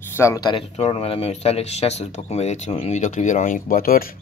Salutare tuturor, numele meu este Alex și astăzi, după cum vedeți, un videoclip de la un incubator.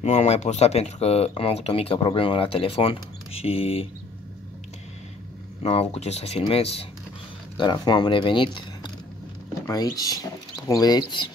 Nu am mai postat pentru că am avut o mică problemă la telefon și nu am avut cu ce să filmez. Dar acum am revenit aici, după cum vedeți,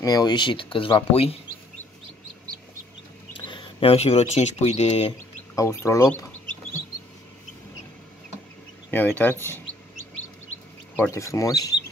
mi-au ieșit câțiva pui. Mi-au ieșit vreo 5 pui de austrolop. Ia uitați, foarte frumoși.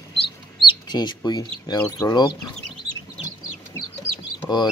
5 pui de austrolop.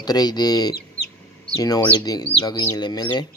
3 de din ouăle de la găinile mele.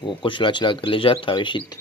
Cu coșul acela gălejat au ieșit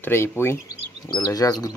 3 pui. Gălejați, gât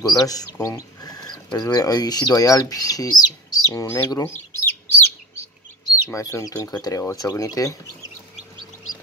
cum au ieșit 2 albi și unul negru. Și mai sunt încă 3 ociognite.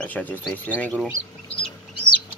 Și acesta este negru.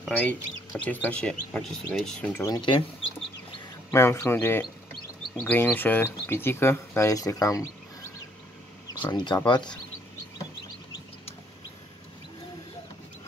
Aici, acesta și acestea de aici sunt ciognite mai am și unul de găinușă pitică, dar este cam handicapat.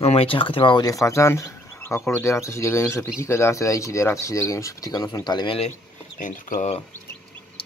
Am aici câteva ouă de fazan, acolo de rată și de găinușă pitică, dar astea de aici de rată și de găinușă pitică nu sunt ale mele, pentru că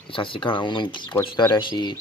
s-a stricat la un unchi cocitoarea și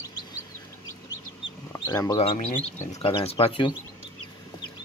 le-am băgat la mine, pentru că aveam spațiu.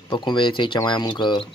După cum vedeți aici mai am încă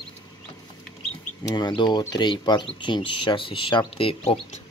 1, 2, 3, 4, 5, 6, 7, 8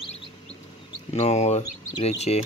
9, 10,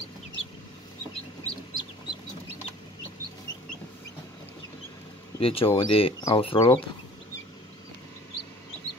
10 ouă de austrolop.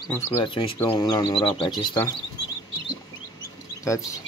Mă scuzați, 11 ouă, nu l-am numărat pe acesta. Uitați,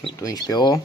sunt 11 ouă.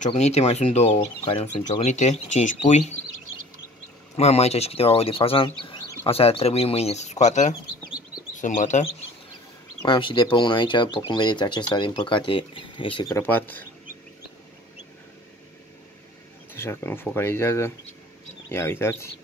Ciocnite, mai sunt două care nu sunt ciocnite, 5 pui. Mai am aici și câteva ouă de fazan. Asta ar trebui mâine să scoată, sâmbătă. Mai am și de pe unul aici, după cum vedeți, acesta din păcate este crăpat. Așa că nu focalizează. Ia uitați.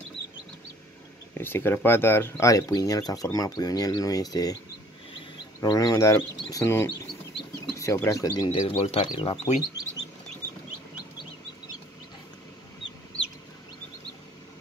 Este crăpat, dar are pui în el, s-a format pui în el, nu este problemă, dar să nu se oprească din dezvoltare la pui.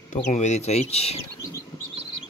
După cum vedeți aici,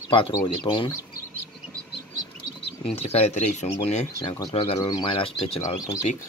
4 ouă de păun dintre care 3 sunt bune, le-am controlat, dar mai las pe celălalt un pic.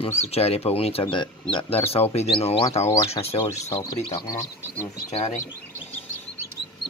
Nu știu ce are pe unița, dar, dar, dar s-a oprit de nou dată, au 6 ori și s-a oprit acum, nu știu ce are.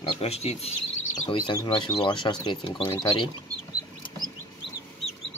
Dacă știți, dacă vi s-a întâmplat și vă așa, scrieți în comentarii.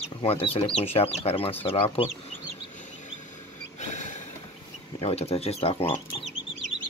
Acum trebuie să le pun și apă, care a rămas fără apă. Ia uitați acesta acum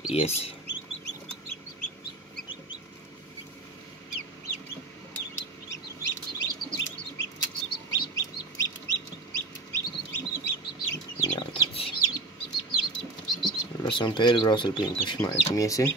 iese. Lăsăm pe el, vreau să-l prind pe mai cum iese.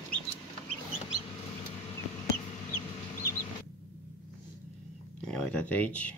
Ia uitați aici.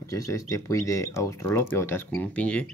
Acesta este pui de austrolop, ia uitați cum împinge.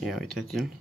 Ia uitați-l.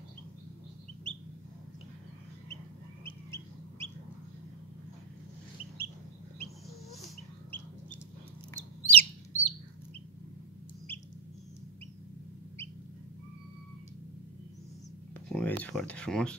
Cum vezi, foarte frumos.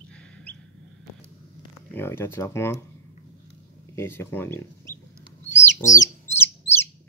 Ia uitați-l acum. Iese acum din ou.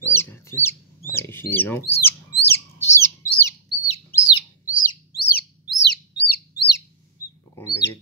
Ia uitați-l. A ieșit din nou.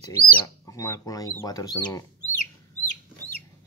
Cum vedeți aici, acum îl pun la incubator să nu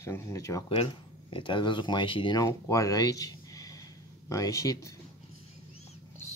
se întâmple ceva cu el. Uite, ați văzut cum a ieșit din nou, coaja aici, a ieșit.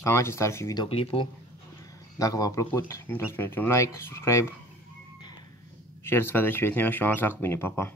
Cam acesta ar fi videoclipul. Dacă v-a plăcut, nu uitați să un like, subscribe, share să vedeți și prietenii și m-am lăsat cu bine, papa. Pa.